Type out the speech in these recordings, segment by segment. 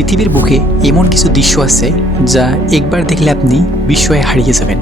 পৃথিবীর বুকে এমন কিছু দৃশ্য আছে যা একবার দেখলে আপনি বিস্ময়ে হারিয়ে যাবেন।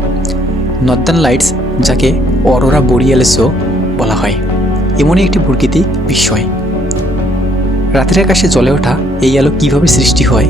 নর্দার্ন লাইটস যাকে অরোরা বোরিয়ালেসও বলা হয়, এমনই একটি প্রকৃতিক বিস্ময়। রাতের আকাশে জ্বলে ওঠা এই আলো কীভাবে সৃষ্টি হয়,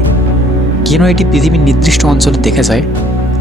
কেন এটি পৃথিবীর নির্দিষ্ট অঞ্চলে দেখা যায়,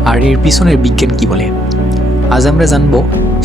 আর এর পিছনের বিজ্ঞান কি বলে? আজ আমরা জানব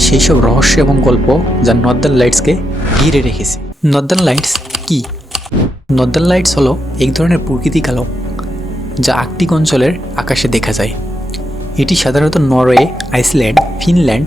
সেই সব রহস্য এবং গল্প যা নর্দার্ন লাইটসকে ঘিরে রেখেছে। নর্দার্ন লাইটস কি? নর্দার্ন লাইটস হলো এক ধরনের প্রকৃতিক আলো যা আর্কটিক অঞ্চলের আকাশে দেখা যায়। এটি সাধারণত নরওয়ে, আইসল্যান্ড, ফিনল্যান্ড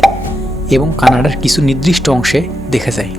এবং কানাডার কিছু নির্দিষ্ট অংশে দেখা যায়।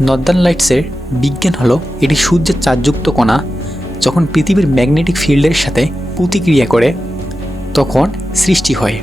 নর্দার্ন লাইটসের বিজ্ঞান হলো এটি সূর্যের চার্জযুক্ত কণা যখন পৃথিবীর ম্যাগনেটিক ফিল্ডের সাথে প্রতিক্রিয়া করে, তখন সৃষ্টি হয়।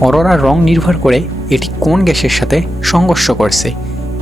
অরোরার রং নির্ভর করে এটি কোন গ্যাসের সাথে সংঘর্ষ করছে।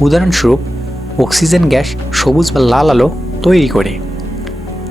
উদাহরণস্বরূপ অক্সিজেন গ্যাস সবুজ বা লাল আলো তৈরি করে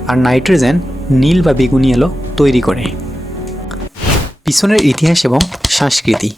আর নাইট্রোজেন নীল বা বেগুনি আলো তৈরি করে। পিছনের ইতিহাস এবং সংস্কৃতি।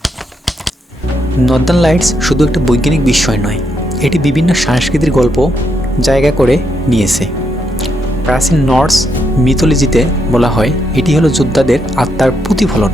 নর্দার্ন লাইটস শুধু একটা বৈজ্ঞানিক বিষয় নয়, এটি বিভিন্ন সংস্কৃতির গল্প জায়গা করে নিয়েছে। প্রাচীন নর্স মিথোলজিতে বলা হয়, এটি হলো যোদ্ধাদের আত্মার প্রতিফলন।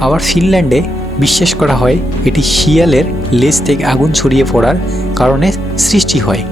আবার ফিনল্যান্ডে বিশ্বাস করা হয় এটি শিয়ালের লেজ থেকে আগুন ছড়িয়ে পড়ার কারণে সৃষ্টি হয়।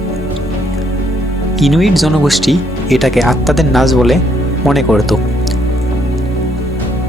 ইনুইট জনগোষ্ঠী এটাকে আত্মাদের নাচ বলে মনে করত।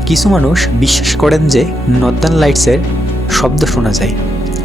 কিছু মানুষ বিশ্বাস করেন যে নর্দার্ন লাইটসের শব্দ শোনা যায়,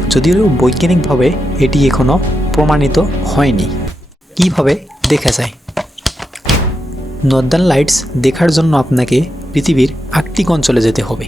যদিও বৈজ্ঞানিকভাবে এটি এখনও প্রমাণিত হয়নি। কীভাবে দেখা যায়? নর্দার্ন লাইটস দেখার জন্য আপনাকে পৃথিবীর আর্কটিক অঞ্চলে যেতে হবে।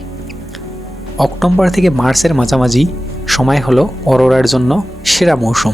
অক্টোবর থেকে মার্চের মাঝামাঝি সময় হলো অরোরার জন্য সেরা মৌসুম।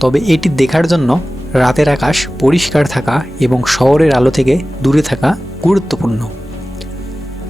তবে এটি দেখার জন্য রাতের আকাশ পরিষ্কার থাকা এবং শহরের আলো থেকে দূরে থাকা গুরুত্বপূর্ণ।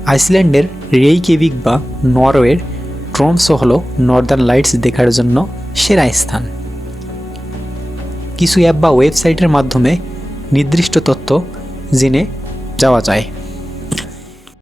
আইসল্যান্ডের রেইকেভিক বা নরওয়ের ট্রমসো হলো নর্দার্ন লাইটস দেখার জন্য সেরা স্থান। কিছু অ্যাপ বা ওয়েবসাইটের মাধ্যমে নির্দিষ্ট তথ্য জেনে যাওয়া যায়।